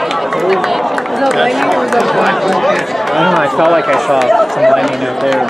I don't know, I felt like I saw some lightning out there,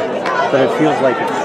but it feels like it's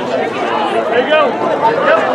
changed a little bit.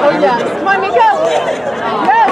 Oh, yeah. Come on, Nico. Yes.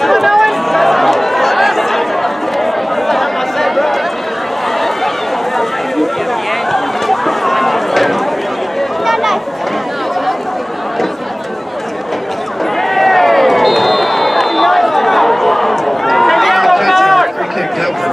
Come on, Owen. Free kick, Delta.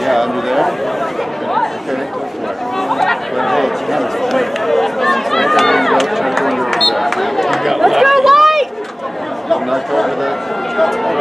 Yeah, under there. Okay, go for it. But hey, it's tennis. Right there, you go, try to go under over there. Let's go, White. Knock over that.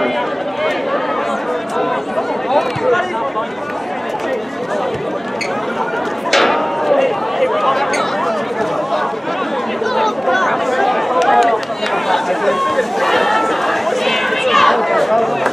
Offside.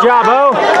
Good job, O.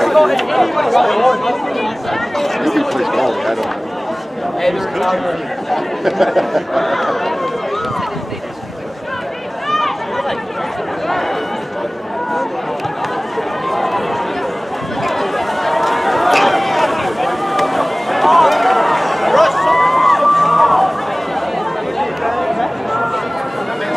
Christian! Take him. Maybe he plays ball, I don't know.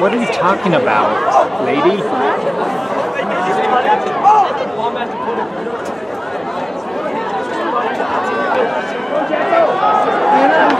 What are you talking about, lady?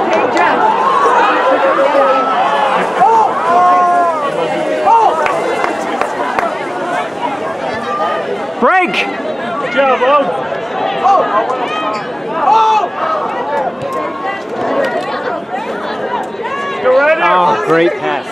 Hey, Jeff. Break! Oh. oh, great pass.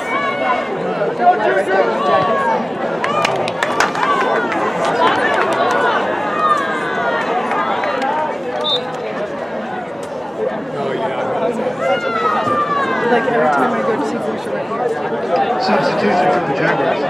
Like every time I go to see Bruce right here. Substitution for the Jaguars.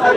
Turn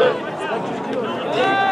it.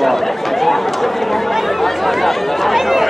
Thank you.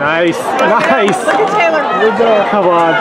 Nice. Nice. Look at Taylor. Come on.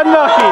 Unlucky.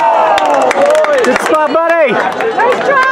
Good spot, buddy. Nice try.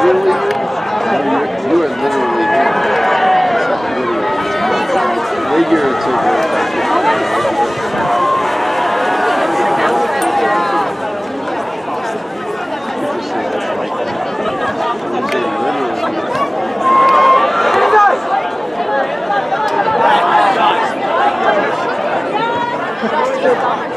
Literally, you are literally figuratively.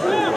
Yeah.